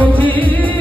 Senhor,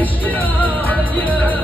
الاشتياق يا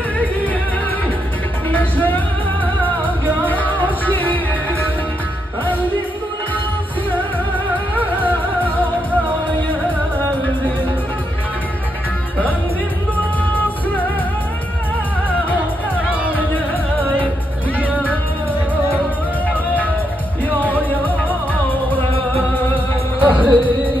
Hallelujah.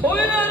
보이는